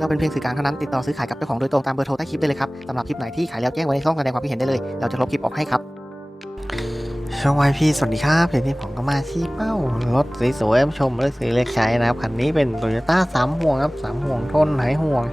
เราเป็นเพียงสื่อกลางเท่านั้นติดต่อซื้อขายกับเจ้าของโดยตรงตามเบอร์โทรใต้คลิปได้เลยครับสำหรับคลิปไหนที่ขายแล้วแจ้งไว้ในช่องแสดงความคิดเห็นได้เลย เราจะลบคลิปออกให้ครับช่องวายพีสวัสดีครับเดี๋ยวนี้ผมก็มาชี้เป้ารถสวยๆชมเลือกซื้อเลือกใช้นะครับคันนี้เป็นโตโยต้าสามห่วงครับสามห่วงทนหายห่วง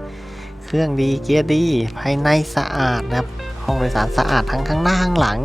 เครื่องดีเกียร์ดีภายในสะอาดนะครับห้องโดยสารสะอาดทั้งข้างหน้าข้างหลัง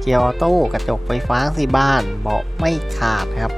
เกียร์ออโต้กระจกไฟฟ้าสีบ้านเบาะไม่ขาดนะครับ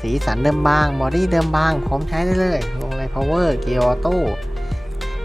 สีสันเดิมบางบอดี้เดิมบางพร้อมใช้ได้เลยลง power เกียร์ออโต้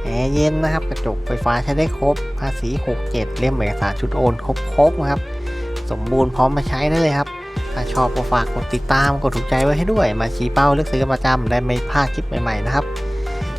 แอร์เย็นนะครับ กระจกไฟฟ้าใช้ได้ครบ ภาษี 67 เล่มเอกสารชุดโอนครบครบนะครับ สมบูรณ์พร้อมมาใช้ได้เลยครับ ถ้าชอบก็ฝากกดติดตามกดถูกใจไว้ให้ด้วย มาชี้เป้าเลือกซื้อกันประจำได้ไม่พลาดคลิปใหม่ๆนะครับ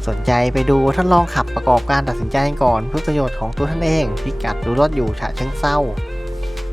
สนใจไปดูทดลองขับประกอบการตัดสินใจกันก่อนเพื่อประโยชน์ของตัวท่านเองพิกัดดูรถอยู่ฉะเชิงเซา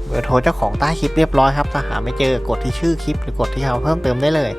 เบอร์โทรเจ้าของใต้คลิปเรียบร้อยครับ ถ้าหาไม่เจอกดที่ชื่อคลิปหรือกดที่เราเพิ่มเติมได้เลย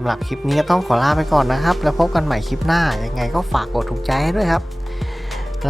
ำหรับคลิปนี้ก็ต้องขอลาไปก่อนนะครับ แล้วพบกันใหม่คลิปหน้า ยังไงก็ฝากกดถูกใจให้ด้วยครับ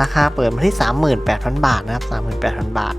ราคาเปิดมาที่ 38,000 บาทนะครับ 38,000 บาท